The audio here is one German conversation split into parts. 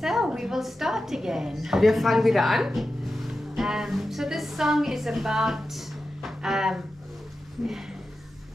So we will start again. Wir fangen wieder an. Um, so this song is about. Um,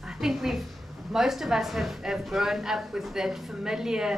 I think we've most of us have, have grown up with that familiar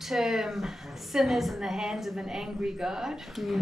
term sinners in the hands of an angry God.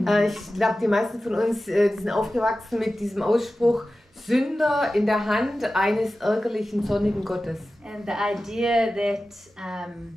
Äh, ich glaube, die meisten von uns äh, sind aufgewachsen mit diesem Ausspruch Sünder in der Hand eines ärgerlichen, zornigen Gottes. And the idea that um,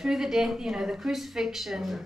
through the death, you know, the crucifixion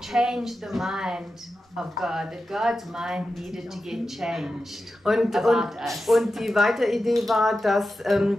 changed the mind of God, that God's mind needed to get changed Und, about und, us. und die weitere Idee war, dass ähm,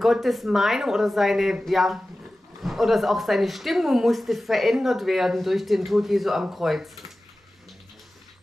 Gottes Meinung oder seine, ja, oder auch seine Stimmung musste verändert werden durch den Tod Jesu am Kreuz.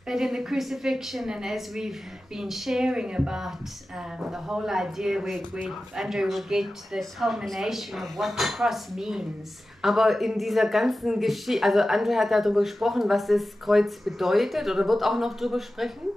But in the crucifixion, and as we've been sharing about um, the whole idea, where, where Andre will get the culmination of what the cross means. Aber in dieser ganzen Geschichte, also Andre hat darüber gesprochen, was das Kreuz bedeutet oder wird auch noch darüber sprechen.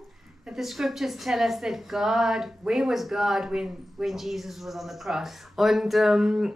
That the scriptures tell us that God, where was God when, when Jesus was on the cross? Und ähm,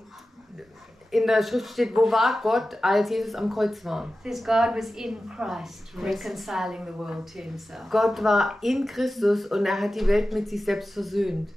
in der Schrift steht, wo war Gott, als Jesus am Kreuz war? Says God was in Christ, reconciling the world to himself. Gott war in Christus und er hat die Welt mit sich selbst versöhnt.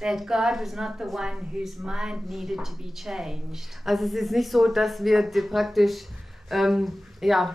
That God was not the one whose mind needed to be changed. Also es ist nicht so, dass wir praktisch ähm, ja,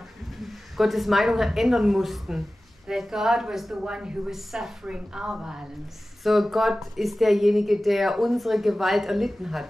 Gottes Meinung ändern mussten. That God was the one who was suffering our violence. So Gott ist derjenige, der unsere Gewalt erlitten hat.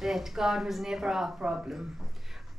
That God was never our problem.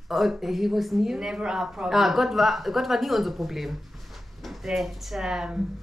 Und he was near. Never our problem. Ah, Gott war, Gott war nie unser Problem. that um,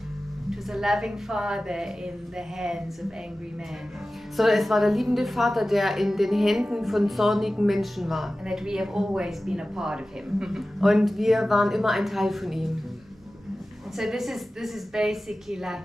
it was a loving father in the hands of angry men, Sondern es war der liebende Vater, der in den Händen von zornigen Menschen war. and that we have always been a part of him. Und wir waren immer ein Teil von ihm. and so this is this is basically like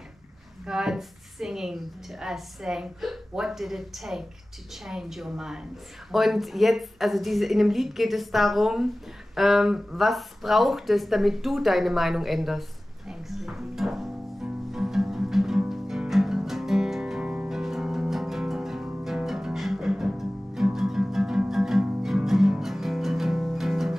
God singing to us, saying, "What did it take to change your minds?" Und jetzt, also diese, in dem Lied geht es darum, ähm, was braucht es, damit du deine Meinung änderst. Thanks, Lizzie.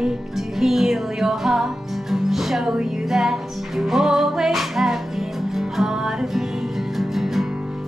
Take to heal your heart? Show you that you always have been part of me.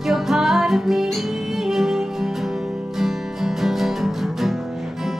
You're part of me.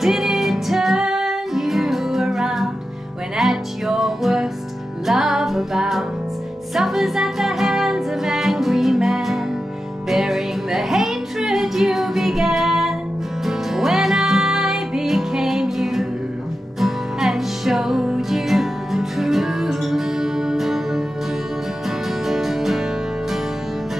Did it turn you around when at your worst love abounds? Suffers at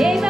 Yeah.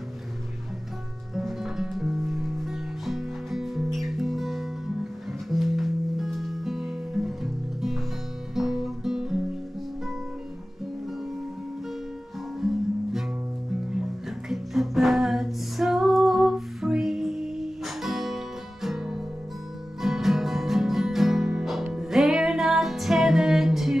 to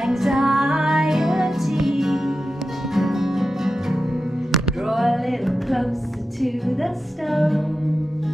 anxiety. Draw a little closer to the stone.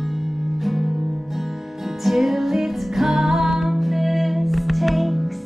until its calmness takes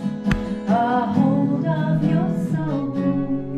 a hold of your soul.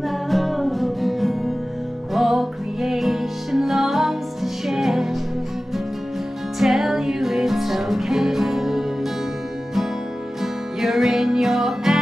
Oh, all creation longs to share, tell you it's okay. You're in your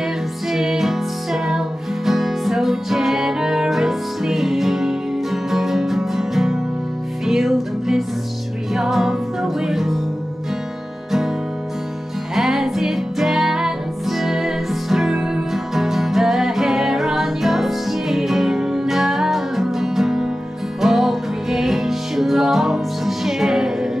she loves to share.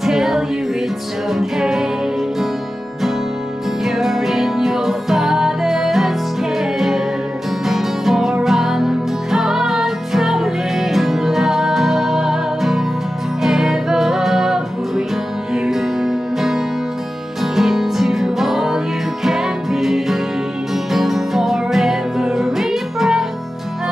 Tell you it's okay.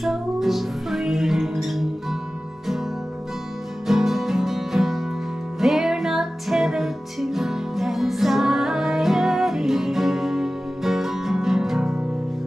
So free. They're not tethered to anxiety.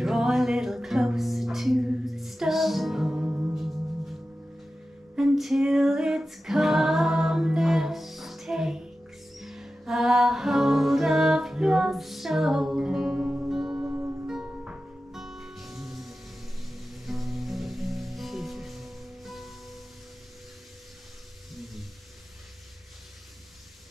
Draw a little closer to the stove until its calmness takes a hold of your soul.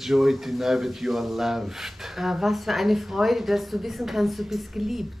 Joy to know that you are loved. Ah, was für eine Freude, dass du wissen kannst, du bist geliebt.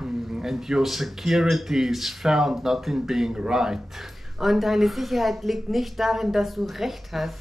Mm, And your security is found not in being right, Und deine Sicherheit liegt nicht darin, dass du Recht hast.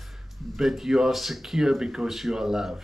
but you are secure because you are loved.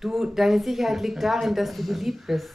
Du, deine Sicherheit liegt darin, dass du geliebt bist.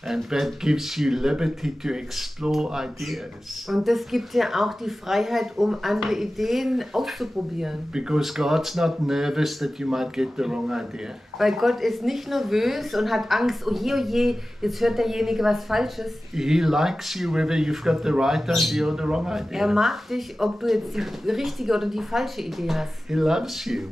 And that gives you liberty to explore ideas. Und das gibt dir auch die Freiheit, um andere Ideen auszuprobieren. Because God's not nervous that you might get the wrong idea. Weil Gott ist nicht nervös und hat Angst, oh je, oh je, jetzt hört derjenige was Falsches. He likes you whether you've got the right idea or the wrong Er idea. mag dich, ob du jetzt die richtige oder die falsche Idee hast. He loves you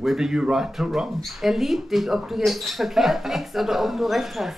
whether you're right or wrong. Er liebt dich, ob du jetzt verkehrt liegst oder ob du recht hast.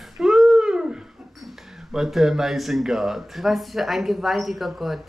What an amazing God. Was für ein gewaltiger Gott.